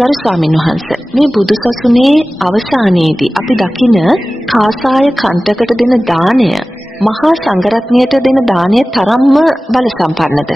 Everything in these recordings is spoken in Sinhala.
ගරු ස්වාමින් වහන්සේ මේ බුදුසසුනේ අවසානයේදී අපි දකින කාසාය කන්ටකට දෙන දාණය මහා සංඝරත්නයට දෙන දාණය තරම්ම බල සම්පන්නද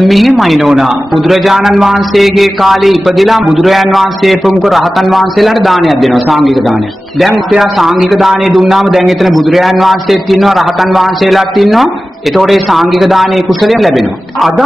මෙහෙමයි නෝනා බුදුරජාණන් වහන්සේගේ කාලේ ඉපදිලා බුදුරජාණන් වහන්සේ ප්‍රමුඛ රහතන් වහන්සේලාට දානයක් දෙනවා සාංගික දානයක්. දැන් එයා සාංගික දානය දුන්නාම දැන් එතන බුදුරජාණන් වහන්සේත් ඉන්නවා රහතන් වහන්සේලාත් ඉන්නවා. එතකොට ඒ සාංගික දානයේ කුසලය ලැබෙනවා. අද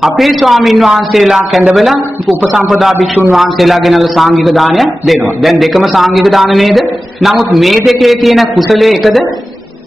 අපේ ස්වාමින් වහන්සේලා කැඳවලා උපසම්පදා භික්ෂුන් වහන්සේලා ගෙනල්ලා සාංගික දානය දෙනවා. දැන් දෙකම සාංගික දාන නේද? නමුත් මේ දෙකේ තියෙන කුසලයේ එකද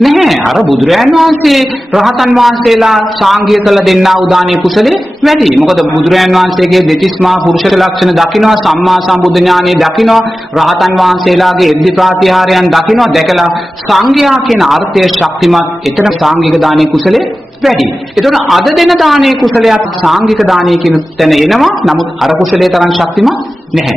නැහැ අර බුදුරයන් වහන්සේ රහතන් වහන්සේලා සාංගිය කළ දෙන්නා උදානේ කුසලේ වැඩි. මොකද බුදුරයන් වහන්සේගේ දෙතිස් මහා පුරුෂ ලක්ෂණ දකිනවා සම්මා සම්බුද්ධ ඥානෙ දකිනවා රහතන් වහන්සේලාගේ එද්දි ප්‍රාතිහාරයන් දකිනවා දැකලා සංඝයා කියන අර්ථය ශක්තිමත් එතන සාංගික දානේ කුසලේ වැඩි. එතකොට අද දෙන දානේ කුසලයක් සාංගික දානේ කියන තැන එනවා. නමුත් අර කුසලයේ තරම් ශක්තිමත් නැහැ.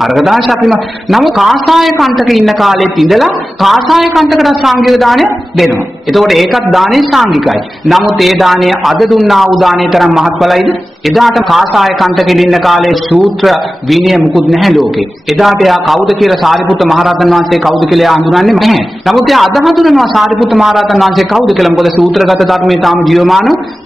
අර්ග දාන ශක්තිමත්. නමුත් කාසාය කන්ටක ඉන්න කාලෙත් ඉඳලා කාසාය කන්ටකට සාංගික දාණය දෙනවා. එතකොට ඒකත් දානේ සාංගිකයි. නමුත් ඒ දාණය අද දුන්නා වූ දාණය තරම් මහත්ඵලයිද? එදාට කාසාය කන්ටකෙ ඉන්න කාලේ සූත්‍ර විනය මුකුත් නැහැ ලෝකේ. එදාට එයා කවුද කියලා සාරිපුත්ත මහරහතන් වහන්සේ කවුද කියලා එයා හඳුනන්නේ නැහැ. නමුත් එයා අද හඳුනනවා සාරිපුත්ත මහරහතන් වහන්සේ කවුද කියලා. මොකද සූත්‍රගත ධර්මයේ තාම ජීවමානව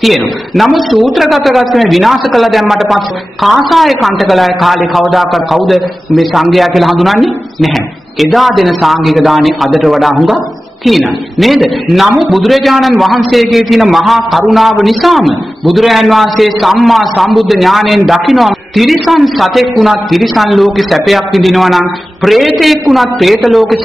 තියෙනවා. නමුත් සූත්‍රගත ධර්මයේ විනාශ කළා දැම්මට පස්සේ කාසාය කන්ටකල කාලේ කවදාකවත් කවුද මේ සංඝයා කියලා හඳුනන්නේ නැහැ. එදා දෙන සාංගික දානේ අදට වඩා හුඟක් තියෙනවා නේද? නමුත් බුදුරජාණන් වහන්සේගේ තියෙන මහා කරුණාව නිසාම බුදුරජාණන් වහන්සේ සම්මා සම්බුද්ධ ඥාණයෙන් දකිනවා තිරිසන් සතෙක් වුණත් තිරිසන් ලෝකේ සැපයක් විඳිනවා නම් ප්‍රේතෙක් වුණත් പ്രേත ලෝකේ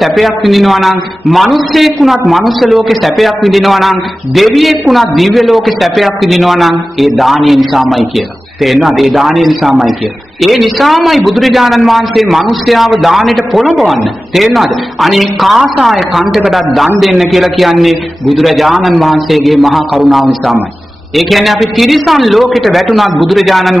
සැපයක් විඳිනවා නම් මිනිස්සෙක් වුණත් මනුස්ස ලෝකේ සැපයක් විඳිනවා නම් දෙවියෙක් වුණත් දිව්‍ය ලෝකේ සැපයක් විඳිනවා නම් ඒ දානිය නිසාමයි කියලා. තේනවා ඒ දානය නිසාමයි කියලා. ඒ නිසාමයි බුදුරජාණන් වහන්සේ මිනිස්යාව දානෙට පොළඹවන්න. තේනවද? අනේ කාසාය කන්ටකටත් දන් දෙන්න කියලා කියන්නේ බුදුරජාණන් වහන්සේගේ මහා කරුණාව නිසාමයි. ඒ කියන්නේ අපි තිරිසන් ලෝකෙට වැටුණත් බුදුරජාණන්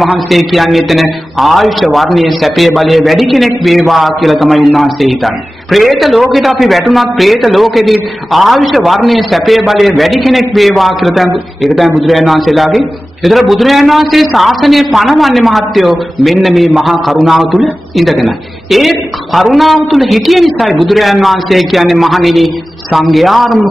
වහන්සේ කියන්නේ එතන ආයුෂ වර්ණයේ සැපේ බලය වැඩි කෙනෙක් වේවා කියලා තමයි උන්වහන්සේ හිතන්නේ. പ്രേත ලෝකෙට අපි වැටුණත් പ്രേත ලෝකෙදී ආයුෂ වර්ණයේ සැපේ බලය වැඩි කෙනෙක් වේවා කියලා තමයි ඒක තමයි බුදුරජාණන් වහන්සේලාගේ ඒතර බුදුරජාණන් වහන්සේ ශාසනය පනවන්නේ මහත්යෝ මෙන්න මේ මහා කරුණාව තුල ඉඳගෙන. ඒ කරුණාව තුල හිටිය නිසායි බුදුරජාණන් වහන්සේ කියන්නේ මහණෙනි සංඝයා අරමුණු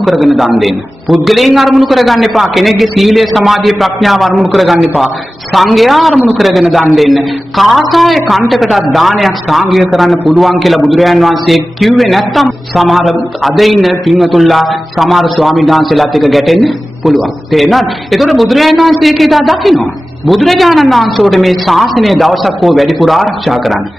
කරගෙන දන් දෙන්න. පුද්ගලයන් අරමුණු කරගන්න එපා. කෙනෙක්ගේ සීලය සමාධිය ප්‍රඥාව අරමුණු කරගන්න එපා. සංඝයා අරමුණු කරගෙන දන් දෙන්න. කාසාය කණ්ඩකටත් දානයක් සාංගික කරන්න පුළුවන් කියලා බුදුරජාන් වහන්සේ කිව්වේ නැත්තම් සමහර අද ඉන්න පින්වතුන්ලා සමහර ස්වාමීන් වහන්සේලාත් එක්ක ගැටෙන්න පුළුවන්. තේරෙනවද? ඒතකොට බුදුරජාන් වහන්සේ ඒක ඉදා දකින්නවා. බුදුරජාණන් වහන්සේට මේ ශාසනය දවසක් හෝ වැඩිපුර ආරක්ෂා කරන්න.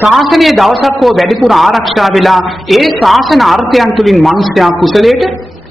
ශාසනය දවසක් හෝ වැඩිපුර ආරක්ෂා වෙලා ඒ ශාසන අර්ථයන් තුලින් මිනිස්යා කුසලයට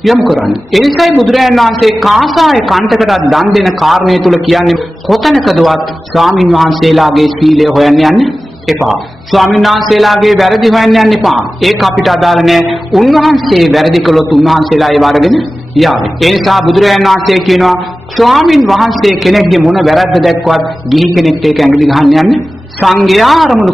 යොමු කරන්න. ඒ නිසායි බුදුරජාණන් වහන්සේ කාසාය කණ්ඩකට දන් දෙන කාරණය තුල කියන්නේ කොතනකදවත් ස්වාමින් වහන්සේලාගේ සීලය හොයන්න යන්නේ එපා. ස්වාමීන් වහන්සේලාගේ වැරදි හොයන්න යන්න එපා. ඒක අපිට අදාළ නෑ. උන්වහන්සේ වැරදි කළොත් උන්වහන්සේලා ඒ වරගෙන යාවේ. ඒ නිසා බුදුරජාණන් වහන්සේ කියනවා ස්වාමින් වහන්සේ කෙනෙක්ගේ මොන වැරද්ද දැක්වත් ගිහි කෙනෙක්ට ඒක ඇඟිලි ගහන්න යන්නේ? සංඝයා අරමුණු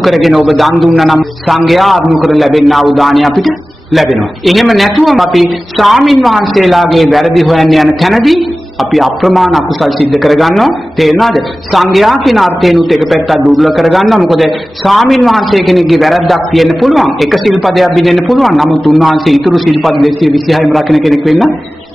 කරගෙන ඔබ දන් දුන්නා නම් සංඝයා අරමුණු කර ලැබෙනා වූ දාණය අපිට ලැබෙනවා. එහෙම නැතුවම අපි ස්වාමින් වහන්සේලාගේ වැරදි හොයන්න යන තැනදී අපි අප්‍රමාණ අකුසල් සිද්ධ කරගන්නවා. තේරෙනවද සංඝයා කියන අර්ථයෙන්ුත් එක පැත්තක් දුර්ල කරගන්නවා. මොකද ස්වාමින් වහන්සේ කෙනෙක්ගේ වැරද්දක් තියෙන්න පුළුවන්. එක සිල්පදයක් බින්දෙන්න පුළුවන්. නමුත් උන්වහන්සේ ඊතුරු සිල්පද 226ම රකින්න කෙනෙක් වෙන්න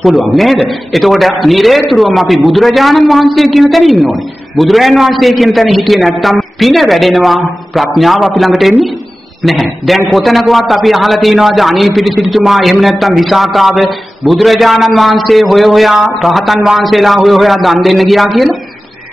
පුළුවන් නේද එතකොට නිරේතුරුවම අපි බුදුරජාණන් වහන්සේ කියන තැන ඉන්න ඕනේ බුදුරජාණන් වහන්සේ කියන තැන හිටියේ නැත්තම් පින වැඩෙනවා ප්‍රඥාව අපි ළඟට එන්නේ නැහැ. දැන් කොතනකවත් අපි අහලා තියෙනවද අනේ පිටිසිතුමා එහෙම නැත්නම් විසාකාව බුදුරජාණන් වහන්සේ හොය හොයා රහතන් වහන්සේලා හොය හොයා දන් දෙන්න ගියා කියලා?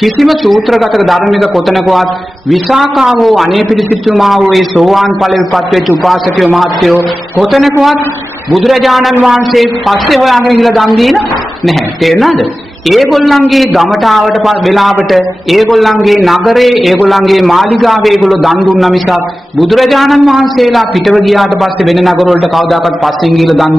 කිසිම සූත්‍රගත ධර්මික කොතනකවත් විසාකාවෝ අනේ පිටිසිතුමා වූ ඒ සෝවාන් ඵලෙපත් වෙච්ච උපාසකයෝ මහත්යෝ කොතනකවත් බුදුරජාණන් වහන්සේ පස්සේ හොයාගෙන ගිහලා දන් දීලා නැහැ. තේරෙනවද? ඒගොල්ලන්ගේ ගමට ආවට වෙලාවට ඒගොල්ලන්ගේ නගරේ ඒගොල්ලන්ගේ මාලිගාවේ ඒගොල්ලෝ දන් දුන්නා මිසක් බුදුරජාණන් වහන්සේලා පිටව ගියාට පස්සේ වෙන නගරවලට කවදාකවත් පස්සෙන් ගිහලා දන්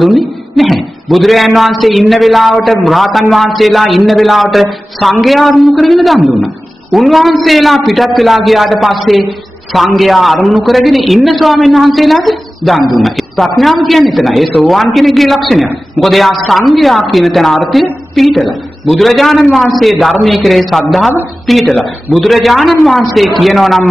දුන්නේ නැහැ. බුදුරජාණන් වහන්සේ ඉන්න වෙලාවට රහතන් වහන්සේලා ඉන්න වෙලාවට සංඝයා අරමුණු කරගෙන දන් දුන්නා. උන්වහන්සේලා පිටත් වෙලා ගියාට පස්සේ සංඝයා අරමුණු කරගෙන ඉන්න ස්වාමීන් වහන්සේලාට දන් දුන්නා. ප්‍රඥාව කියන්නේ එතන. ඒ සෝවාන් කෙනෙක්ගේ ලක්ෂණය. මොකද එයා සංඝයා කියන තැන අර්ථය පිහිටලා. බුදුරජාණන් වහන්සේ ධර්මයේ කෙරේ ශ්‍රද්ධාව පිහිටලා. බුදුරජාණන් වහන්සේ කියනවා නම්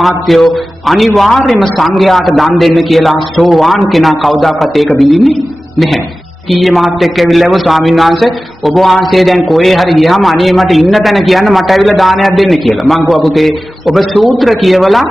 මහත්යෝ අනිවාර්යයෙන්ම සංඝයාට දන් දෙන්න කියලා සෝවාන් කෙනා කවදාකවත් ඒක බිඳින්නේ නැහැ. කීයේ මහත් එක්ක ඇවිල්ලා ඇව ස්වාමීන් වහන්සේ ඔබ වහන්සේ දැන් කොහේ හරි ගියාම අනේ මට ඉන්න තැන කියන්න මට ඇවිල්ලා දානයක් දෙන්න කියලා. මං කිව්වා පුතේ ඔබ සූත්‍ර කියවලා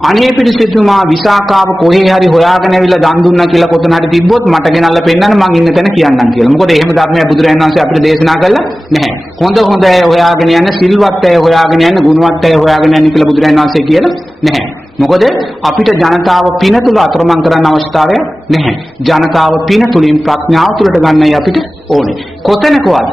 අනේ පිරිසිතුමා විසාකාව කොහේ හරි හොයාගෙන ඇවිල්ලා දන් දුන්නා කියලා කොතන හරි තිබ්බොත් මට ගෙනල්ලා පෙන්නන්න මං ඉන්න තැන කියන්නම් කියලා. මොකද එහෙම ධර්මයක් බුදුරජාණන් වහන්සේ අපිට දේශනා කළා නැහැ. හොඳ හොඳ අය හොයාගෙන යන්න, සිල්වත් අය හොයාගෙන යන්න, ගුණවත් අය හොයාගෙන යන්න කියලා බුදුරජාණන් වහන්සේ කියලා නැහැ. මොකද අපිට ජනතාව පින තුල අතරමං කරන්න අවස්ථාවක් නැහැ. ජනතාව පින තුලින් ප්‍රඥාව තුලට ගන්නයි අපිට ඕනේ. කොතැනකවත්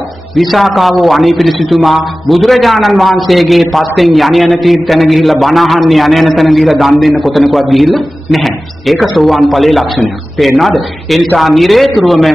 විසාකාවෝ අනීපිරිසිතුමා බුදුරජාණන් වහන්සේගේ පස්සෙන් යණ යන තැන ගිහිල්ලා බණ අහන්නේ යණ යන තැන ගිහිල්ලා දන් දෙන්න කොතැනකවත් ගිහිල්ලා නැහැ. ඒක සෝවාන් ඵලයේ ලක්ෂණයක්. තේරෙනවද? ඒ නිසා නිරේතුරුවම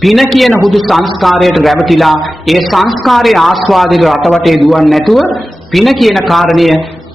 පින කියන හුදු සංස්කාරයට රැවටිලා ඒ සංස්කාරයේ ආස්වාදයට රටවටේ දුවන්නේ නැතුව පින කියන කාරණය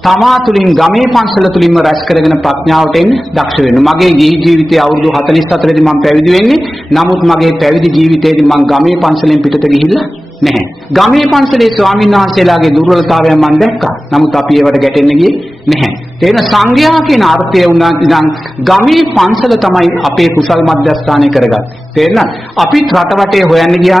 තමා තුලින් ගමේ පන්සල තුලින්ම රැස් කරගෙන ප්‍රඥාවට එන්න දක්ෂ වෙන්න. මගේ ජී ජීවිතයේ අවුරුදු 44 දී මම පැවිදි වෙන්නේ. නමුත් මගේ පැවිදි ජීවිතයේදී මම ගමේ පන්සලෙන් පිටත ගිහිල්ලා නැහැ. ගමේ පන්සලේ ස්වාමීන් වහන්සේලාගේ දුර්වලතාවයන් මම දැක්කා. නමුත් අපි ඒවට ගැටෙන්න ගියේ නැහැ. තේන සංඝයා කියන අර්ථය වුණා ඉතින් ගමේ පන්සල තමයි අපේ කුසල් මධ්‍යස්ථානය කරගත්තේ. තේරෙනවද? අපිත් රටවටේ හොයන්න ගියා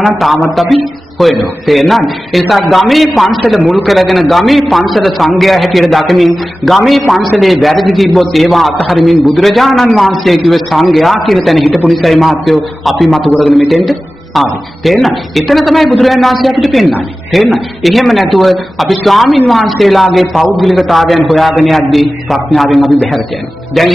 නම් තාමත් අපි හොයනවා. තේරෙනවද? ඒ නිසා ගමේ පන්සල මුල් කරගෙන ගමේ පන්සල සංඝයා හැටියට දකමින් ගමේ පන්සලේ වැරදි තිබ්බොත් ඒවා අතහරිමින් බුදුරජාණන් වහන්සේ කිව්ව සංඝයා කියන තැන හිටපු නිසායි මහත්වෝ අපි මතු කරගෙන මෙතෙන්ට ආවේ. තේරෙනවද? එතන තමයි බුදුරජාණන් වහන්සේ අපිට පෙන්වන්නේ. තේරෙනවද? එහෙම නැතුව අපි ස්වාමින් වහන්සේලාගේ පෞද්ගලිකතාවයන් හොයාගෙන යද්දී ප්‍රඥාවෙන් අපි බැහැරට යනවා. දැන්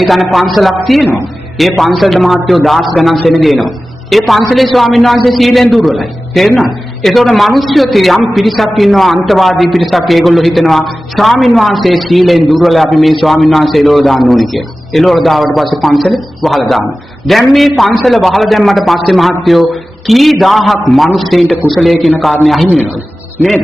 හිතන්න පන්සලක් තියෙනවා. ඒ පන්සලට මහත්වෝ දාස් ගණන් සෙන දෙනවා. ඒ පන්සලේ ස්වාමීන් වහන්සේ සීලෙන් දුර්වලයි. තේරුණාද? ඒතකොට මිනිස්සු යම් පිරිසක් ඉන්නවා අන්තවාදී පිරිසක් ඒගොල්ලෝ හිතනවා ස්වාමීන් වහන්සේ සීලෙන් දුර්වල අපි මේ ස්වාමීන් වහන්සේ එළවල දාන්න ඕනේ කියලා. එළවල දාවට පස්සේ පන්සල වහලා දානවා. දැන් මේ පන්සල වහලා දැම්මට පස්සේ මහත්තයෝ කී දහහක් මිනිස්සෙන්ට කුසලයේ කියන කාරණේ අහිමි වෙනවද? නේද?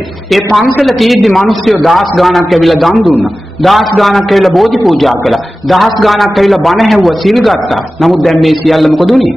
ඒ පන්සල තියෙද්දි මිනිස්සු දහස් ගාණක් ඇවිල්ලා දන් දුන්නා. දහස් ගාණක් ඇවිල්ලා බෝධි පූජා කළා. දහස් ගාණක් ඇවිල්ලා බණ හැව්වා සිල් ගත්තා. නමුත් දැන් මේ සියල්ල මොකද උනේ?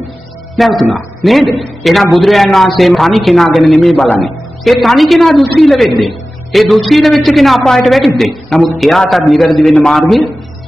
නැවතුණා. නේද? එහෙනම් බුදුරජාණන් වහන්සේ තනි කෙනා ගැන නෙමෙයි බලන්නේ. ඒ තනි කෙනා දුස්සීල වෙන්නේ. ඒ දුස්සීල වෙච්ච කෙනා අපායට වැටිද්දී. නමුත් එයාටත් නිවැරදි වෙන්න මාර්ගය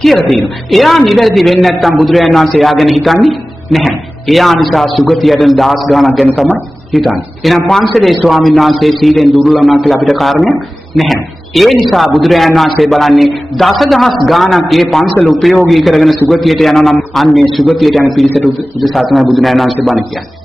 කියලා තියෙනවා. එයා නිවැරදි වෙන්නේ නැත්නම් බුදුරජාණන් වහන්සේ එයා ගැන හිතන්නේ නැහැ. එයා නිසා සුගතියට දාස් ගානක් ගැන තමයි හිතන්නේ. එහෙනම් පන්සලේ ස්වාමීන් වහන්සේ සීලෙන් දුර්ලභනා කියලා අපිට කාරණයක් නැහැ. ඒ නිසා බුදුරජාණන් වහන්සේ බලන්නේ දසදහස් ගාණක් ඒ පන්සල උපයෝගී කරගෙන සුගතියට යනවා නම් අන්නේ සුගතියට යන පිරිසට උදෙසා තමයි බුදුරජාණන් වහන්සේ බණ කියන්නේ.